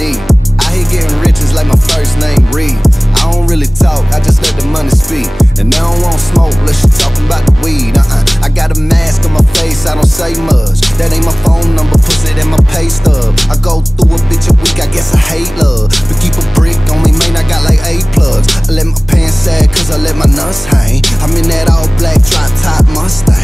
need. I hate getting rich, it's like my first name Reed. I don't really talk, I just let the money speak. And I don't want smoke, but she talking about the weed. Uh uh. I got a mask on my face, I don't say much. That ain't my phone number, pussy, that my pay stub. I go through a bitch a week, I guess I hate love. But keep a brick on me, man, I got like eight plugs. I let my pants sag, cause I let my nuts hang. I'm in that all black drop top Mustang.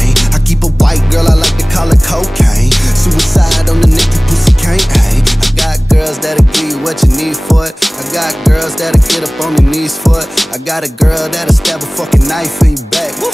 What you need for it. I got girls that'll get up on their knees for it. I got a girl that'll stab a fucking knife in your back. Woo.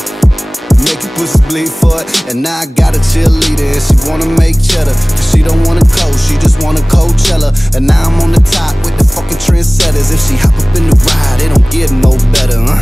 Make your pussy bleed for it. And now I got a cheerleader and she wanna make cheddar. Cause she don't want a coach, she just want a Coachella. And now I'm on the top with the fucking trendsetters. If she hop up in the ride, it don't get no better, huh?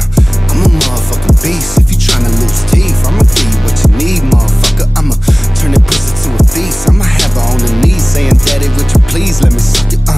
I'm a motherfucking beast. If you tryna lose teeth, I'ma give you what you need, motherfucker. I'ma turn that pussy to a feast. I'ma have her on her knees saying, Daddy, would you please let me suck it? Uh,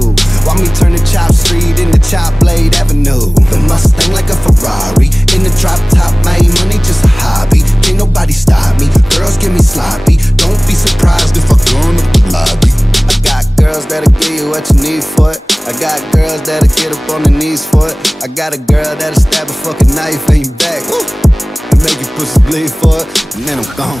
Chop Blade Avenue? The Mustang like a Ferrari. In the drop top, my money just a hobby. Can't nobody stop me. Girls get me sloppy. Don't be surprised if I gun up the lobby. I got girls that'll give you what you need for it. I got girls that'll get up on their knees for it. I got a girl that'll stab a fucking knife in your back. Woo! And make your pussy bleed for it. And then I'm gone.